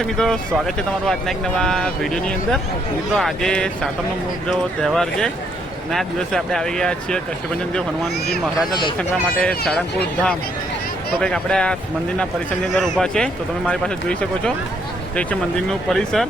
જય મિત્રો. સ્વાગત છે તમારું આજના એક નવા વિડીયોની અંદર. મિત્રો, આજે સાતમનો મુદ્દો તહેવાર છે અને આ દિવસે આપણે આવી ગયા છીએ કષ્ટભંજન દેવ હનુમાનજી મહારાજના દર્શન કરવા માટે સાળંગપુર ધામ. તો કંઈક આપણે આ મંદિરના પરિસરની અંદર ઊભા છે તો તમે મારી પાસે જોઈ શકો છો. તે છે મંદિરનું પરિસર.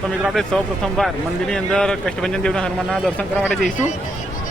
તો મિત્રો, આપણે સૌ પ્રથમવાર મંદિરની અંદર કષ્ટભંજન દેવના હનુમાનના દર્શન કરવા માટે જઈશું.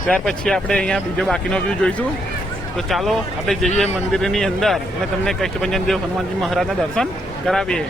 ત્યાર પછી આપણે અહીંયા બીજો બાકીનો વ્યૂ જોઈશું. તો ચાલો, આપણે જઈએ મંદિરની અંદર અને તમને કષ્ટભંજન દેવ હનુમાનજી મહારાજના દર્શન કરાવીએ.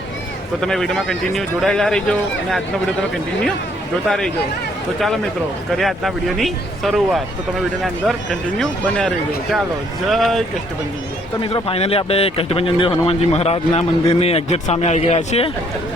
તો તમે વિડીયોમાં કન્ટિન્યુ જોડાયેલા રહીજો અને આજનો વીડિયો તમે કન્ટિન્યુ જોતા રહીજો. તો ચાલો મિત્રો, કરીએ આજના વિડીયોની શરૂઆત. તો તમે વિડીયોના અંદર કન્ટિન્યુ બન્યા રહીજો. ચાલો, જય કષ્ટભંજન. તો મિત્રો ફાઇનલી આપણે કષ્ટભંજન દેવ હનુમાનજી મહારાજના મંદિરની એક્ઝેક્ટ સામે આવી ગયા છીએ.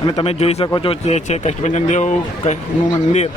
અને તમે જોઈ શકો છો જે છે કષ્ટભંજન દેવનું મંદિર.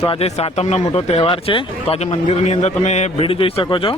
તો આજે સાતમનો મોટો તહેવાર છે. તો આજે મંદિરની અંદર તમે ભીડ જોઈ શકો છો.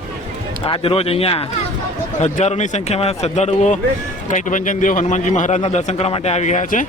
આજ રોજ અહીંયા હજારોની સંખ્યામાં શ્રદ્ધાળુઓ કૈટભંજન દેવ હનુમાનજી મહારાજના દર્શન કરવા માટે આવી ગયા છે.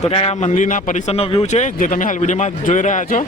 તો ક્યાંક આ મંદિરના પરિસરનો વ્યૂ છે, જે તમે હાલ વિડીયોમાં જોઈ રહ્યા છો.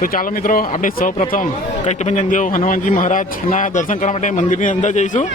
તો ચાલો મિત્રો, આપણે સૌ પ્રથમ કષ્ટભંજન દેવ હનુમાનજી મહારાજના દર્શન કરવા માટે મંદિરની અંદર જઈશું.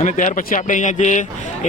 અને ત્યાર પછી આપણે અહીંયા જે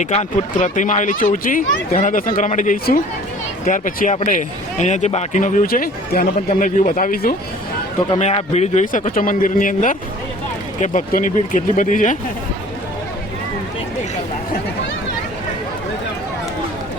એકાંત ફૂટ પ્રતિમા આવેલી છે ઊંચી તેના દર્શન કરવા માટે જઈશું. ત્યાર પછી આપણે અહીંયા જે બાકીનો વ્યૂ છે, ત્યાંનો પણ તમને વ્યૂ બતાવીશું. તો તમે આ ભીડ જોઈ શકો છો મંદિરની અંદર, કે ભક્તોની ભીડ કેટલી બધી છે.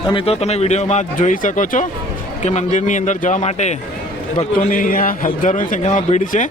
તો મિત્રો, તમે વિડીયોમાં જોઈ શકો છો કે મંદિરની અંદર જવા માટે ભક્તોની અહીંયા હજારોની સંખ્યામાં ભીડ છે.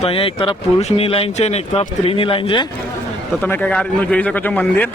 તો અહીંયા એક તરફ પુરુષની લાઈન છે અને એક તરફ સ્ત્રીની લાઈન છે. તો તમે કંઈક આ રીતનું જોઈ શકો છો મંદિર.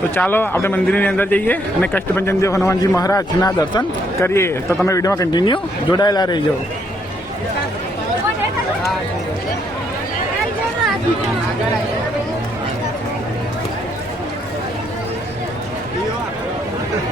તો ચાલો, આપણે મંદિરની અંદર જઈએ અને કષ્ટભંજન દેવ હનુમાનજી મહારાજના દર્શન કરીએ. તો તમે વિડીયોમાં કન્ટિન્યુ જોડાયેલા રહીજો.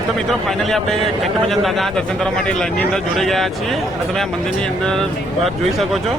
તો મિત્રો ફાઇનલી આપણે કટભજન દાદા દર્શન કરવા માટે લાઈનની અંદર જોડાઈ ગયા છીએ. અને તમે આ મંદિરની અંદર બહાર જોઈ શકો છો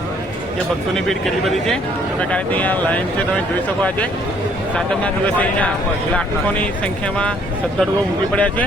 કે ભક્તોની ભીડ કેટલી બધી છે. તમે કારણ અહીંયા લાઈન છે, તમે જોઈ શકો આજે. સાતમના દિવસે અહીંયા લાખોની સંખ્યામાં શ્રદ્ધાળુઓ ઉમટી પડ્યા છે.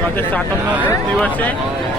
તો આજે સાતમનો દિવસ છે.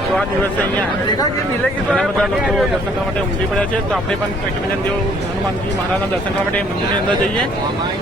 તો આ દિવસે અહીંયા ઘણા બધા લોકો દર્શન કરવા માટે ઉમટી પડ્યા છે. તો આપણે પણ કૃષ્ણભંજન દેવ હનુમાનજી મહારાજના દર્શન કરવા માટે મંદિરની અંદર જઈએ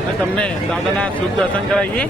અને તમને દાદાના શુભ દર્શન કરાવીએ.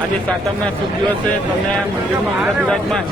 આજે સાતમના શુભ દિવસે તમને આ મંદિરમાં અંદર બિરાજમાન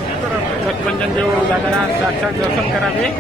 કચ્છભંજન જેવો દાદાના સાક્ષાત દર્શન કરાવીએ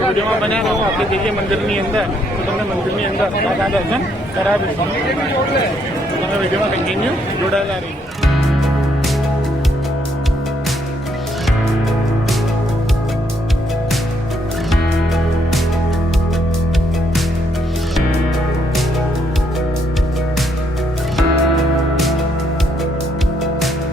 વિડીયોમાં બન્યા રહો આપણે જઈએ મંદિરની અંદર, તો તમને મંદિરની અંદર દાદા દર્શન કરાવીશું. તમે વિડીયોમાં કન્ટિન્યુ જોડાયેલા રહીએ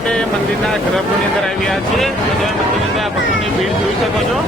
આપણે મંદિરના ગર્ભગૃહની અંદર આવી ગયા છીએ. તમે મંદિરની અંદર ભક્તોની ભીડ જોઈ શકો છો.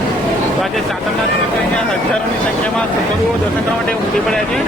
તો આજે સાતમના દિવસે અહીંયા હજારોની સંખ્યામાં શ્રદ્ધાળુઓ દર્શન કરવા માટે ઉમટી પડ્યા છે.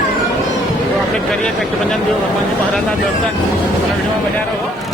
તો આપણે કરીએ કષ્ટભંજન દેવ હનુમાનજી મહારાજના દર્શન. વિડીયોમાં બન્યા રહો.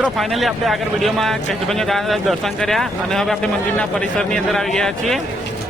મિત્રો ફાઇનલી આપણે આગળ વિડીયોમાં કૃષ્ણભંજન દાદા દર્શન કર્યા અને હવે આપણે મંદિરના પરિસરની અંદર આવી ગયા છીએ.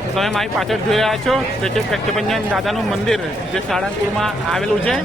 તમે મારી પાછળ જોઈ રહ્યા છો તે છે કષ્ટભંજન દાદાનું મંદિર જે સાળંગપુરમાં આવેલું છે.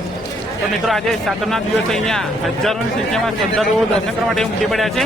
તો મિત્રો, આજે સાતમના દિવસે અહીંયા હજારોની સંખ્યામાં શ્રદ્ધાળુઓ દર્શન કરવા માટે ઉમટી પડ્યા છે.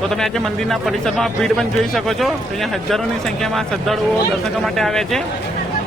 તો તમે આજે મંદિરના પરિસરમાં ભીડ પણ જોઈ શકો છો. અહીંયા હજારોની સંખ્યામાં શ્રદ્ધાળુઓ દર્શન કરવા માટે આવ્યા છે.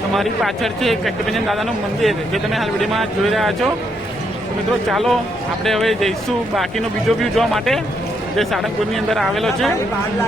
તો મારી પાછળ છે કષ્ટભંજન દાદાનું મંદિર, જે તમે હાલ વિડીયોમાં જોઈ રહ્યા છો. મિત્રો, ચાલો આપણે હવે જઈશું બાકીનો બીજો વ્યૂ જોવા માટે, જે સાળંગપુરની અંદર આવેલો છે.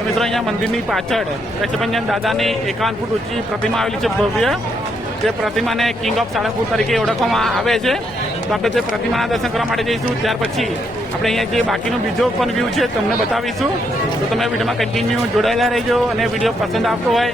મિત્રો, અહીંયા મંદિરની પાછળ કચ્છભંજન દાદાની એકાવન ફૂટ ઊંચી પ્રતિમા આવેલી છે ભવ્ય તે પ્રતિમાને કિંગ ઓફ સાળંગપુર તરીકે ઓળખવામાં આવે છે. તો આપણે તે પ્રતિમાના દર્શન કરવા માટે જઈશું, ત્યાર પછી આપણે અહીંયા જે બાકીનો બીજો પણ વ્યૂ છે, તમને બતાવીશું. તો તમે વિડીયોમાં કન્ટિન્યુ જોડાયેલા રહેજો અને વીડિયો પસંદ આવતો હોય,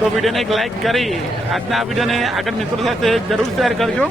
તો વિડીયોને એક લાઇક કરી આજના વિડીયોને આગળ મિત્રો સાથે જરૂર શેર કરજો.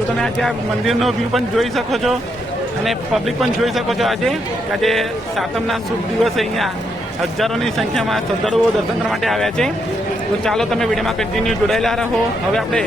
તો તમે આજે આ મંદિરનો વ્યૂ પણ જોઈ શકો છો અને પબ્લિક પણ જોઈ શકો છો આજે, કે આજે સાતમના શુભ દિવસે અહીંયા હજારોની સંખ્યામાં શ્રદ્ધાળુઓ દર્શન કરવા માટે આવ્યા છે. તો ચાલો તમે વિડીયોમાં કન્ટિન્યુ જોડાયેલા રહો. હવે આપણે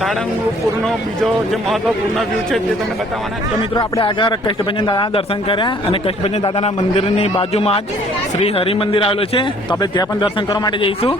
સાળંગપુરનો બીજો જે મહત્વપૂર્ણ વ્યૂ છે તે તમને બતાવવાના તો મિત્રો આપણે આગળ કષ્ટભંજન દાદાના દર્શન કર્યા અને કષ્ટભંજન દાદાના મંદિરની બાજુમાં જ શ્રી હરિ મંદિર આવેલું છે. તો આપણે ત્યાં પણ દર્શન કરવા માટે જઈશું.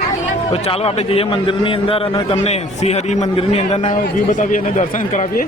તો ચાલો આપણે જઈએ મંદિરની અંદર અને તમને શ્રી હરિ મંદિરની અંદરના વ્યૂ બતાવીએ અને દર્શન કરાવીએ.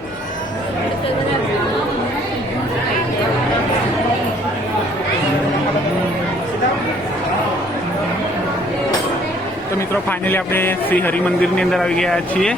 તો મિત્રો ફાઇનલી આપણે શ્રી હરિ મંદિરની અંદર આવી ગયા છીએ.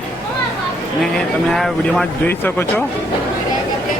અને તમે આ વિડીયોમાં જોઈ શકો છો.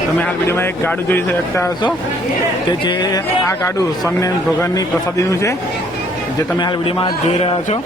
તમે આ વિડીયોમાં એક ગાડું જોઈ શકતા હશો કે જે આ ગાડું સ્વામિનારાયણ ભગવાનની પ્રસાદીનું છે, જે તમે હાલ વિડીયોમાં જોઈ રહ્યા છો.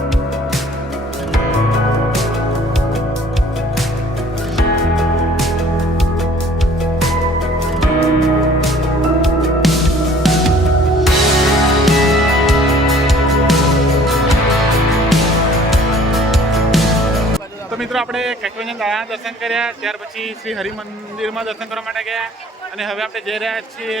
દાદાના દર્શન કર્યા, ત્યાર પછી શ્રી હરિમંદિરમાં દર્શન કરવા માટે ગયા. અને હવે આપણે જઈ રહ્યા છીએ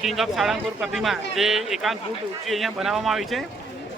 કિંગ ઓફ સાળંગપુર પ્રતિમા, જે એકાંત ફૂટ ઊંચી અહીંયા બનાવવામાં આવી છે.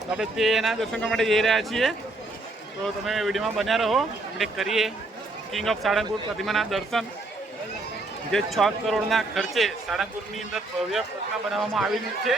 તો આપણે તેના દર્શન કરવા માટે જઈ રહ્યા છીએ. તો તમે વિડીયોમાં બન્યા રહો. આપણે કરીએ કિંગ ઓફ સાળંગપુર પ્રતિમાના દર્શન. જે છ કરોડના ખર્ચે સાળંગપુરની અંદર ભવ્ય પ્રતિમા બનાવવામાં આવી છે.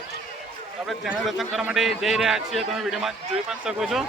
આપણે તેના દર્શન કરવા માટે જઈ રહ્યા છીએ. તમે વિડીયોમાં જોઈ પણ શકો છો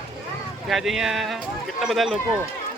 કે આજે અહીંયા કેટલા બધા લોકો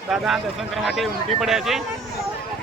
દાદાના દર્શન કરવા માટે ઉમટી પડ્યા છે.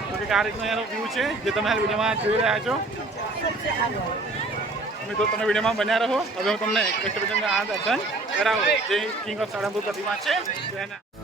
તો કે આ રીતનો એનો વ્યૂ છે જે તમે હાલ વિડીયોમાં જોઈ રહ્યા છો. મિત્રો, તમે વિડીયોમાં બન્યા રહો. હવે હું તમને કષ્ટભજનના આ દર્શન કરાવું. જે કિંગ ઓફ સાળંગપુર પ્રતિમા છે. તેના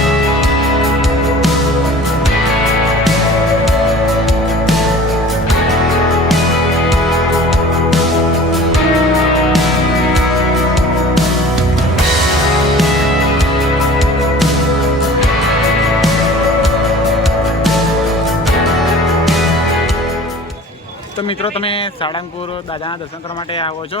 તો મિત્રો, તમે સાળંગપુર દાદાના દર્શન કરવા માટે આવો છો.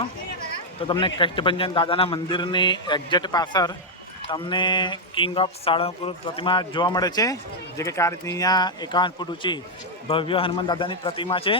તો તમને કષ્ટભંજન દાદાના મંદિરની એક્ઝેક્ટ પાછળ તમને કિંગ ઓફ સાળંગપુર પ્રતિમા જોવા મળે છે. જે કે આ અહીંયા એકાવન ફૂટ ઊંચી ભવ્ય હનુમાન દાદાની પ્રતિમા છે,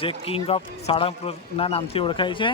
જે કિંગ ઓફ સાળંગપુરના નામથી ઓળખાય છે.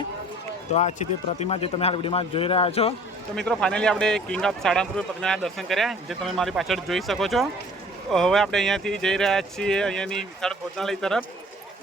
તો આ છે તે પ્રતિમા જે તમે હાલ વિડીયોમાં જોઈ રહ્યા છો. તો મિત્રો ફાઇનલી આપણે કિંગ ઓફ સાળંગપુર પ્રતિમાના દર્શન કર્યા, જે તમે મારી પાછળ જોઈ શકો છો. હવે આપણે અહીંયાથી જઈ રહ્યા છીએ અહીંયાની વિશાળ ભોજનાલય તરફ.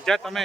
જ્યાં તમે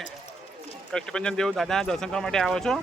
કષ્ટભંજન દેવ દાદાના દર્શન કરવા માટે આવો છો,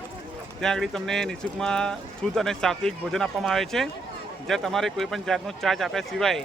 ત્યાં આગળ તમને નિઃશુલ્કમાં શુદ્ધ અને સાત્વિક ભોજન આપવામાં આવે છે. જ્યાં તમારે કોઈ પણ જાતનો ચાર્જ આપ્યા સિવાય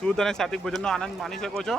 શુદ્ધ અને સાત્વિક ભોજનનો આનંદ માણી શકો છો.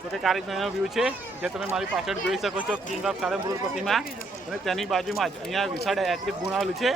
તો કે આ એનો વ્યૂ છે. જે તમે મારી પાછળ જોઈ શકો છો કિંગ ઓફ સાળંગપુર પ્રતિમા. અને તેની બાજુમાં જ અહીંયા વિશાળ યાત્રિક ગુણ આવેલું છે.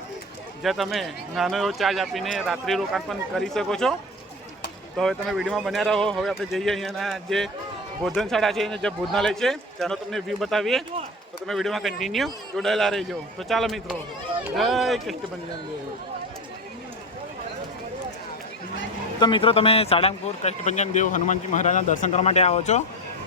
જ્યાં તમે નાનો એવો ચાર્જ આપીને રાત્રિ રોકાણ પણ કરી શકો છો. તો હવે તમે વિડીયોમાં બન્યા રહો. હવે આપણે જઈએ અહીંયાના જે ભોજનશાળા છે અને જે ભોજનાલય છે ત્યાંનો તમને વ્યૂ બતાવીએ. તો તમે વિડીયોમાં કન્ટિન્યુ જોડાયેલા રહેજો. તો ચાલો મિત્રો, જય કષ્ટભંજન દેવ. તો મિત્રો, તમે સાળંગપુર કષ્ટભંજન દેવ હનુમાનજી મહારાજના દર્શન કરવા માટે આવો છો.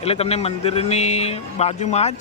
એટલે તમને મંદિરની બાજુમાં જ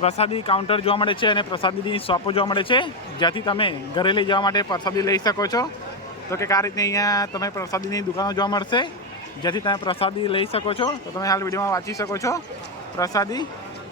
પ્રસાદી કાઉન્ટર જોવા મળે છે અને પ્રસાદીની શોપો જોવા મળે છે. જ્યાંથી તમે ઘરે લઈ જવા માટે પ્રસાદી લઈ શકો છો. તો કે આ રીતે અહીંયા તમે પ્રસાદીની દુકાનો જોવા મળશે. જ્યાંથી તમે પ્રસાદી લઈ શકો છો. તો તમે હાલ વિડીયોમાં વાંચી શકો છો પ્રસાદી.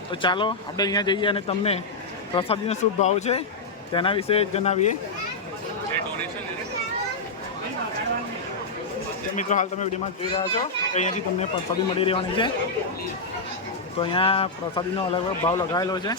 તો ચાલો, આપણે અહીંયા જઈએ અને તમને પ્રસાદીનો શું ભાવ છે તેના વિશે જણાવીએ. તો મિત્રો, હાલ તમે વિડીયોમાં જોઈ રહ્યા છો કે અહીંયાથી તમને પ્રસાદી મળી રહેવાની છે. તો અહીંયા પ્રસાદીનો અલગ અલગ ભાવ લગાવેલો છે.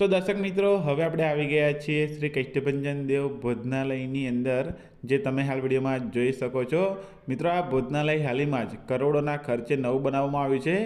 તો દર્શક મિત્રો, હવે આપણે આવી ગયા છીએ શ્રી કષ્ટભંજન દેવ ભોજનાલયની અંદર, જે તમે હાલ વિડીયોમાં જોઈ શકો છો. મિત્રો, આ ભોજનાલય હાલમાં જ કરોડોના ખર્ચે નવું બનાવવામાં આવ્યું છે,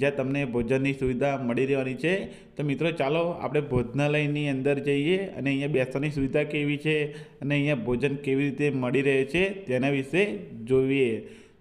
જ્યાં તમને ભોજનની સુવિધા મળી રહેવાની છે. તો મિત્રો, ચાલો આપણે ભોજનાલયની અંદર જઈએ અને અહીંયા બેસવાની સુવિધા કેવી છે અને અહીંયા ભોજન કેવી રીતે મળી રહે છે તેના વિશે જોઈએ.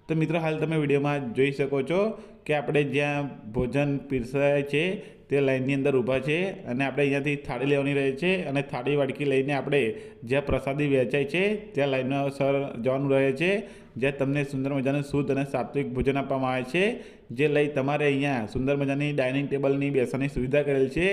તો મિત્રો, હાલ તમે વિડીયોમાં જોઈ શકો છો કે આપણે જ્યાં ભોજન પીરસાય છે તે લાઇનની અંદર ઊભા છે અને આપણે અહીંયાથી થાળી લેવાની રહે છે અને થાળી વાડકી લઈને આપણે જ્યાં પ્રસાદી વેચાય છે, ત્યાં લાઇનમાં સર જવાનું રહે છે, જ્યાં તમને સુંદર મજાનું શુદ્ધ અને સાત્વિક ભોજન આપવામાં આવે છે, જે લઈ તમારે અહીંયા સુંદર મજાની ડાઇનિંગ ટેબલની બેસવાની સુવિધા કરેલ છે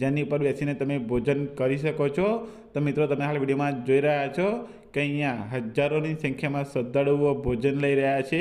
જેની ઉપર બેસીને તમે ભોજન કરી શકો છો. તો મિત્રો, તમે હાલ વિડીયોમાં જોઈ રહ્યા છો કે અહીંયા હજારોની સંખ્યામાં શ્રદ્ધાળુઓ ભોજન લઈ રહ્યા છે.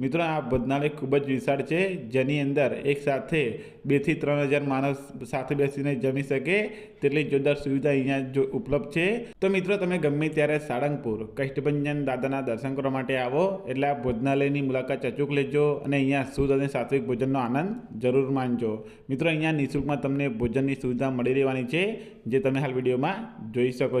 મિત્રો, આ ભોજનાલય ખૂબ જ વિશાળ છે, જેની અંદર એક સાથે બેથી ત્રણ હજાર માણસ સાથે બેસીને જમી શકે તેટલી જોરદાર સુવિધા અહીંયા જો ઉપલબ્ધ છે. તો મિત્રો, તમે ગમે ત્યારે સાળંગપુર, કષ્ટભંજન દાદાના દર્શન કરવા માટે આવો, એટલે આ ભોજનાલયની મુલાકાત અચૂક લેજો અને અહીંયા શુદ્ધ અને સાત્વિક ભોજનનો આનંદ જરૂર માનજો મિત્રો, અહીંયા નિઃશુલ્કમાં તમને ભોજનની સુવિધા મળી રહેવાની છે, જે તમે હાલ વિડીયોમાં જોઈ શકો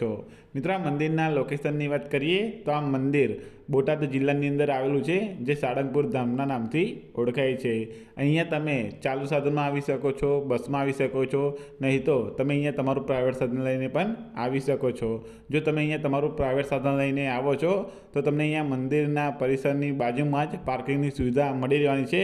છો. મિત્રો મંદિરના લોકેશનની વાત કરીએ, તો આ મંદિર બોટાદ જિલ્લાની અંદર આવેલું છે, જે સાળંગપુર ધામના નામથી ઓળખાય છે. અહીંયા તમે ચાલુ સાધનમાં આવી શકો છો, બસમાં આવી શકો છો, નહીં તો તમે અહીંયા તમારું પ્રાઇવેટ સાધન લઈને પણ આવી શકો છો. જો તમે અહીંયા તમારું પ્રાઇવેટ સાધન લઈને આવો છો, તો તમને અહીંયા મંદિરના પરિસરની બાજુમાં જ પાર્કિંગની સુવિધા મળી રહેવાની છે,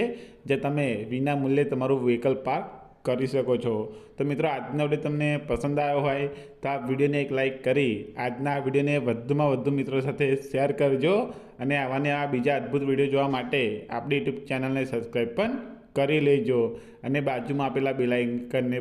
જે તમે વિના મૂલ્યે તમારું વ્હીકલ પાર્ક કરી શકો છો. તો મિત્રો, આજનો વીડિયો તમને પસંદ આવ્યો હોય તો આ વિડીયોને એક લાઈક કરી, આજના આ વિડીયોને વધુમાં વધુ મિત્રો સાથે શેર કરજો અને આવાને આ બીજા અદ્ભુત વીડિયો જોવા માટે આપણી યુટ્યુબ ચેનલને સબસ્ક્રાઈબ પણ કરી લેજો અને બાજુમાં આપેલા બેલ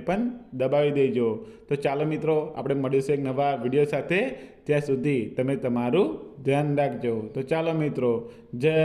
પણ દબાવી દેજો. તો ચાલો મિત્રો, આપણે મળીશું એક નવા વીડિયો સાથે. ત્યાં સુધી તમે તમારું ધ્યાન રાખજો. તો ચાલો મિત્રો, જય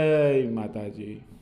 માતાજી.